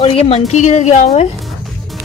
और ये मंकी किधर गया हुआ है?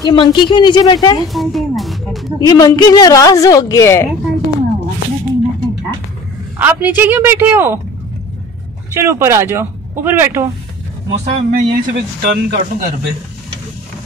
ये मंकी क्यों नीचे बैठा है? ये मंकी नाराज़ हो गया है। आप नीचे क्यों बैठे हो? चलो ऊपर आ जाओ। ऊपर बैठो। मौसा मैं यहीं से टर्न काटूं घर पे।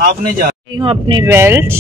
आपने जा रही हूँ अपनी बेल्ट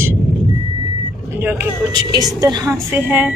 जो कि कुछ इस तरह से है।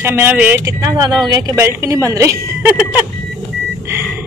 क्या मेरा वेट इतना ज़्यादा हो गया कि बेल्ट भी नहीं बन रही?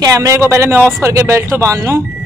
कैमरे को पहले मैं ऑफ़ करके बेल्ट तो बाँध लूँ।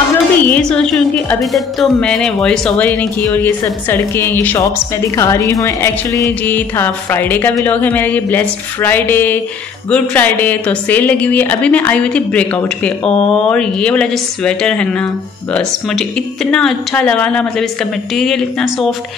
आप लोग भी ये सोच रहे हो कि अभी तक तो मैंने वॉइस ओवर ही नहीं की और ये सब सड़कें, ये शॉप्स में दिखा रही हूँ। एक्चुअली जी, था फ्राइडे का व्लॉग है मेरा, ये ब्लेस्ड फ्राइडे गुड फ्राइडे तो सेल लगी हुई है। अभी मैं आई हुई थी ब्रेकआउट पे और ये वाला जो स्वेटर है ना, बस मुझे इतना अच्छा लगा ना मतलब इसका मटेरियल इतना सॉफ्ट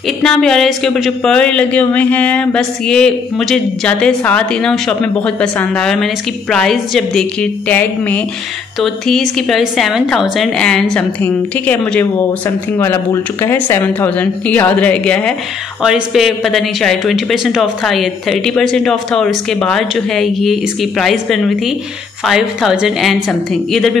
इतना प्यारा है, इसके ऊपर जो पर्ल लगे हुए हैं, बस ये मुझे जाते साथ ही ना उस शॉप में बहुत पसंद आया। मैंने इसकी प्राइस जब देखी टैग में तो थी इसकी price seven thousand and something ठीक है मुझे वो समथिंग वाला भूल चुका है सेवन थाउज़ेंड याद रह गया है। और इस पर पता नहीं शायद ट्वेंटी परसेंट ऑफ़ था ये थर्टी परसेंट ऑफ़ था और उसके बाद जो है ये इसकी प्राइस बन हुई थी फाइव थाउज़ेंड एंड समथिंग इधर भी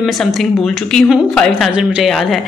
मैं समथिंग भूल चुकी हूँ फाइव थाउज़ेंड मुझे याद है।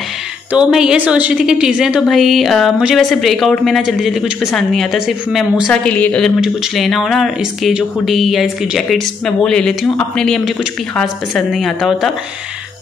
तो मैं ये सोच रही थी कि चीज़ें तो भाई आ, मुझे वैसे ब्रेकआउट में ना जल्दी जल्दी कुछ पसंद नहीं आता सिर्फ़ मैं मूसा के लिए अगर मुझे कुछ लेना हो ना इसके जो हुडी या इसके जैकेट्स मैं वो ले लेती हूँ। अपने लिए मुझे कुछ भी खास पसंद नहीं आता होता।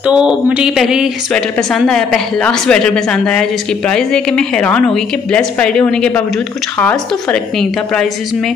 तो मुझे ये पहली स्वेटर पसंद आया, पहला स्वेटर पसंद आया, जिसकी प्राइस देख के मैं हैरान हो गई कि ब्लेस फ्राइडे होने के बावजूद कुछ खास तो फ़र्क नहीं था प्राइजेस में।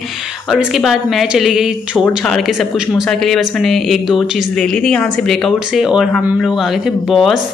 और उसके बाद मैं चली गई छोड़ छाड़ के सब कुछ मूसा के लिए। बस मैंने एक दो चीज़ ले ली थी यहाँ से ब्रेकआउट से और हम लोग आ गए थे बॉस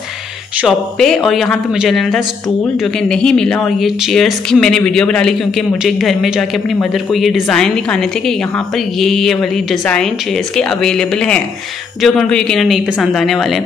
शॉप पे और यहाँ पे मुझे लेना था स्टूल जो कि नहीं मिला और ये चेयर्स की मैंने वीडियो बना ली क्योंकि मुझे घर में जाके अपनी मदर को ये डिज़ाइन दिखाने थे कि यहाँ पर ये ये वाली डिज़ाइन चेयर्स के अवेलेबल हैं, जो कि उनको यकीन नहीं पसंद आने वाले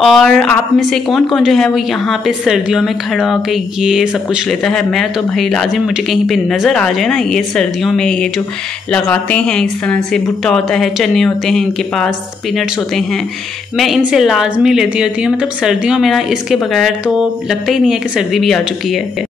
और आप में से कौन कौन जो है वो यहाँ पे सर्दियों में खड़ा होकर ये सब कुछ लेता है? मैं तो भाई लाजिम मुझे कहीं पे नज़र आ जाए ना, ये सर्दियों में ये जो लगाते हैं, इस तरह से भुट्टा होता है, चने होते हैं, इनके पास पीनट्स होते हैं, मैं इनसे लाजमी लेती होती हूँ। मतलब सर्दियों में ना, इसके बगैर तो लगता ही नहीं है कि सर्दी भी आ चुकी है।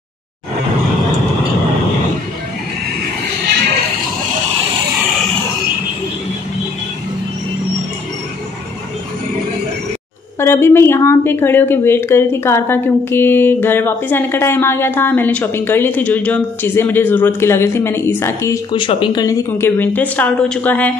अभी मैं यहाँ पे खड़े होकर वेट कर रही थी कार का क्योंकि घर वापस आने का टाइम आ गया था। मैंने शॉपिंग कर ली थी, जो जो चीज़ें मुझे ज़रूरत की लग रही थी। मैंने ईसा की कुछ शॉपिंग करनी थी क्योंकि विंटर स्टार्ट हो चुका है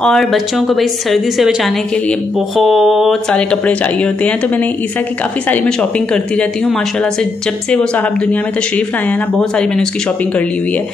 और बच्चों को भाई सर्दी से बचाने के लिए बहुत सारे कपड़े चाहिए होते हैं। तो मैंने ईसा की काफ़ी सारी मैं शॉपिंग करती रहती हूँ। माशाला से जब से वो साहब दुनिया में तशरीफ़ लाए हैं ना, बहुत सारी मैंने उसकी शॉपिंग कर ली हुई है।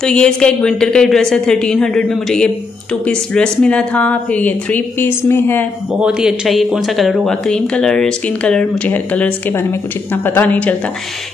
तो ये इसका एक विंटर का ड्रेस है। थर्टीन हंड्रेड में मुझे ये टू पीस ड्रेस मिला था, फिर ये थ्री पीस में है। बहुत ही अच्छा ये कौन सा कलर होगा? क्रीम कलर स्किन कलर मुझे हेयर कलर्स के बारे में कुछ इतना पता नहीं चलता।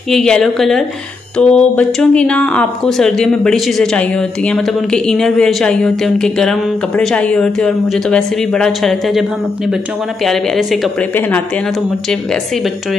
ये येलो कलर तो बच्चों की ना आपको सर्दियों में बड़ी चीज़ें चाहिए होती हैं मतलब उनके इनर वेयर चाहिए होते हैं, उनके गर्म कपड़े चाहिए होते हैं, और मुझे तो वैसे भी बड़ा अच्छा लगता है जब हम अपने बच्चों को ना प्यारे प्यारे से कपड़े पहनाते हैं ना तो मुझे वैसे ही बच्चों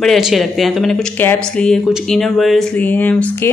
बड़े अच्छे लगते हैं। तो मैंने कुछ कैप्स लिए, कुछ इनर वेयर्स लिए हैं उसके।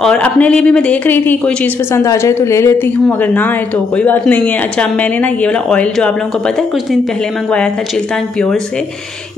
और अपने लिए भी मैं देख रही थी, कोई चीज़ पसंद आ जाए तो ले लेती हूँ, अगर ना आए तो कोई बात नहीं है। अच्छा मैंने ना ये वाला ऑयल जो आप लोगों को पता है, कुछ दिन पहले मंगवाया था चिल्तान प्योर से,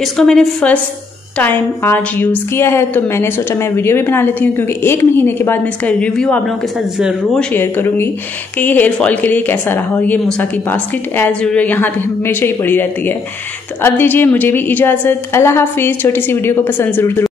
इसको मैंने फ़र्स्ट टाइम आज यूज़ किया है तो मैंने सोचा मैं वीडियो भी बना लेती हूँ, क्योंकि एक महीने के बाद मैं इसका रिव्यू आप लोगों के साथ ज़रूर शेयर करूँगी कि ये हेयर फॉल के लिए कैसा रहा और ये मूसा की बास्केट एज़ यूजल यहाँ पर हमेशा ही पड़ी रहती है। तो अब दीजिए मुझे भी इजाज़त, अल्लाह हाफिज़, छोटी सी वीडियो को पसंद ज़रूर